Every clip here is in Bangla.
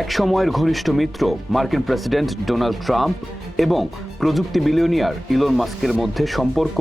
এক সময়ের ঘনিষ্ঠ মিত্র, মার্কিন প্রেসিডেন্ট ডোনাল্ড ট্রাম্প এবং প্রযুক্তি বিলিয়নিয়ার ইলন মাস্কের মধ্যে সম্পর্ক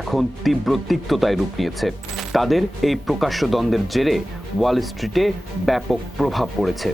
এখন তীব্র তিক্ততায় রূপ নিয়েছে। তাদের এই প্রকাশ্য দ্বন্দ্বের জেরে ওয়াল স্ট্রিটে ব্যাপক প্রভাব পড়েছে,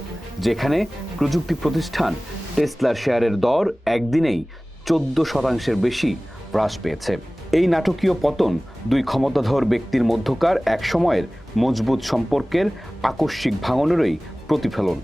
যেখানে প্রযুক্তি প্রতিষ্ঠান টেসলার শেয়ারের দর একদিনেই চোদ্দ শতাংশের বেশি হ্রাস পেয়েছে। এই নাটকীয় পতন দুই ক্ষমতাধর ব্যক্তির মধ্যকার এক সময়ের মজবুত সম্পর্কের আকস্মিক ভাঙনেরই প্রতিফলন।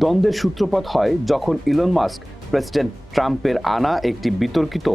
দ্বন্দ্বের সূত্রপাত হয় যখন ইলন মাস্ক প্রেসিডেন্ট ট্রাম্পের আনা একটি বিতর্কিত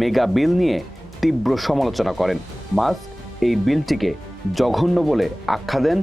মেগা বিল নিয়ে তীব্র সমালোচনা করেন। মাস্ক এই বিলটিকে জঘন্য বলে আখ্যা দেন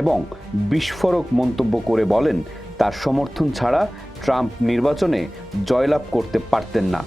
এবং বিস্ফোরক মন্তব্য করে বলেন তার সমর্থন ছাড়া ট্রাম্প নির্বাচনে জয়লাভ করতে পারতেন না।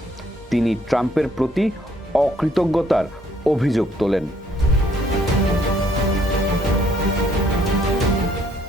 তিনি ট্রাম্পের প্রতি অকৃতজ্ঞতার অভিযোগ তোলেন।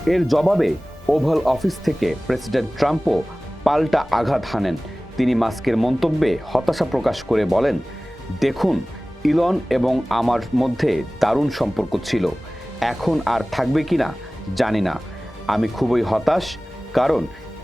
এর জবাবে ওভাল অফিস থেকে প্রেসিডেন্ট ট্রাম্পও পাল্টা আঘাত হানেন। তিনি মাস্কের মন্তব্যে হতাশা প্রকাশ করে বলেন, দেখুন, ইলন এবং আমার মধ্যে দারুণ সম্পর্ক ছিল। এখন আর থাকবে কি না জানি না। আমি খুবই হতাশ কারণ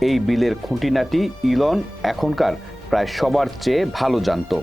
এই বিলের খুঁটিনাটি ইলন এখনকার প্রায় সবার চেয়ে ভালো জানতো।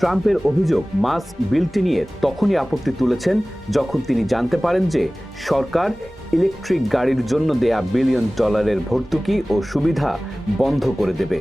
ট্রাম্পের অভিযোগ মাস্ক বিলটি নিয়ে তখনই আপত্তি তুলেছেন যখন তিনি জানতে পারেন যে সরকার ইলেকট্রিক গাড়ির জন্য দেয়া বিলিয়ন ডলারের ভর্তুকি ও সুবিধা বন্ধ করে দেবে।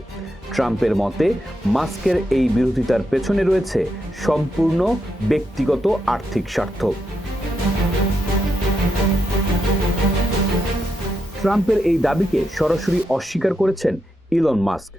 ট্রাম্পের মতে, মাস্কের এই বিরোধিতার পেছনে রয়েছে সম্পূর্ণ ব্যক্তিগত আর্থিক স্বার্থ। ট্রাম্পের এই দাবিকে সরাসরি অস্বীকার করেছেন ইলন মাস্ক।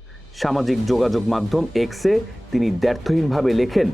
সামাজিক যোগাযোগ মাধ্যম এক্সে তিনি দ্ব্যর্থহীনভাবে লেখেন,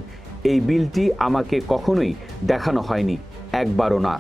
এই বিলটি আমাকে কখনোই দেখানো হয়নি, একবারও না।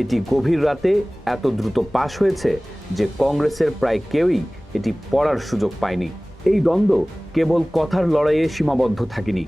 এটি গভীর রাতে এত দ্রুত পাশ হয়েছে যে কংগ্রেসের প্রায় কেউই এটি পড়ার সুযোগ পায়নি। এই দ্বন্দ্ব কেবল কথার লড়াইয়ে সীমাবদ্ধ থাকেনি।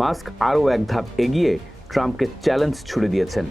মাস্ক আরও এক ধাপ এগিয়ে ট্রাম্পকে চ্যালেঞ্জ ছুড়ে দিয়েছেন।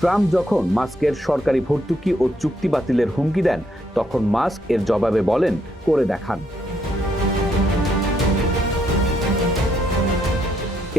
ট্রাম্প যখন মাস্কের সরকারি ভর্তুকি ও চুক্তি বাতিলের হুমকি দেন, তখন মাস্ক এর জবাবে বলেন, করে দেখান।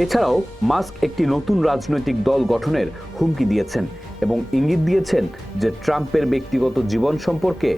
এছাড়াও, মাস্ক একটি নতুন রাজনৈতিক দল গঠনের হুমকি দিয়েছেন এবং ইঙ্গিত দিয়েছেন যে ট্রাম্পের ব্যক্তিগত জীবন সম্পর্কে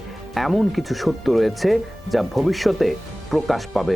এমন কিছু সত্য রয়েছে যা ভবিষ্যতে প্রকাশ পাবে।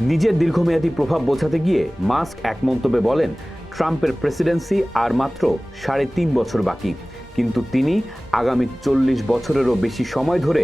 নিজের দীর্ঘমেয়াদী প্রভাব বোঝাতে গিয়ে মাস্ক এক মন্তব্যে বলেন, ট্রাম্পের প্রেসিডেন্সি আর মাত্র সাড়ে তিন বছর বাকি। কিন্তু তিনি আগামী চল্লিশ বছরেরও বেশি সময় ধরে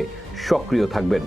সক্রিয় থাকবেন।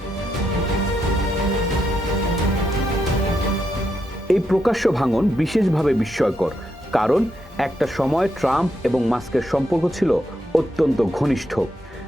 এই প্রকাশ্য ভাঙন বিশেষভাবে বিস্ময়কর, কারণ একটা সময় ট্রাম্প এবং মাস্কের সম্পর্ক ছিল অত্যন্ত ঘনিষ্ঠ।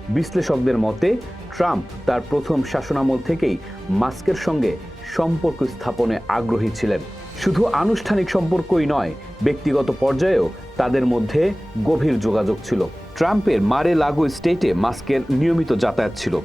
বিশ্লেষকদের মতে, ট্রাম্প তার প্রথম শাসনামল থেকেই মাস্কের সঙ্গে সম্পর্ক স্থাপনে আগ্রহী ছিলেন। শুধু আনুষ্ঠানিক সম্পর্কই নয়, ব্যক্তিগত পর্যায়েও তাদের মধ্যে গভীর যোগাযোগ ছিল। ট্রাম্পের মারে লাগো স্টেটে মাস্কের নিয়মিত যাতায়াত ছিল।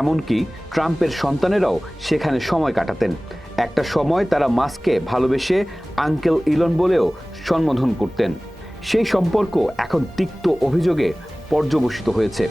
এমনকি ট্রাম্পের সন্তানেরাও সেখানে সময় কাটাতেন। একটা সময় তারা মাস্ককে ভালোবেসে আঙ্কেল ইলন বলেও সম্বোধন করতেন। সেই সম্পর্ক এখন তিক্ত অভিযোগে পর্যবসিত হয়েছে।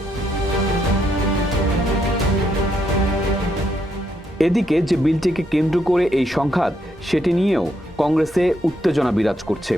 এদিকে যে বিলটিকে কেন্দ্র করে এই সংঘাত, সেটি নিয়েও কংগ্রেসে উত্তেজনা বিরাজ করছে।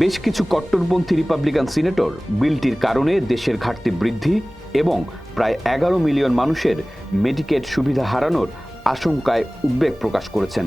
বেশ কিছু কট্টরপন্থী রিপাবলিকান সিনেটর বিলটির কারণে দেশের ঘাটতি বৃদ্ধি এবং প্রায় এগারো মিলিয়ন মানুষের মেডিকেট সুবিধা হারানোর আশঙ্কায় উদ্বেগ প্রকাশ করেছেন।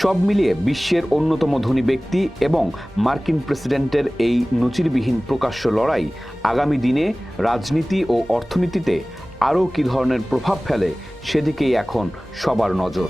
সব মিলিয়ে বিশ্বের অন্যতম ধনী ব্যক্তি এবং মার্কিন প্রেসিডেন্টের এই নজিরবিহীন প্রকাশ্য লড়াই আগামী দিনে রাজনীতি ও অর্থনীতিতে আরও কী ধরনের প্রভাব ফেলে সেদিকেই এখন সবার নজর।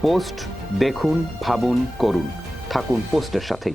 পোস্ট দেখুন, ভাবুন, করুন। থাকুন পোস্টের সাথেই।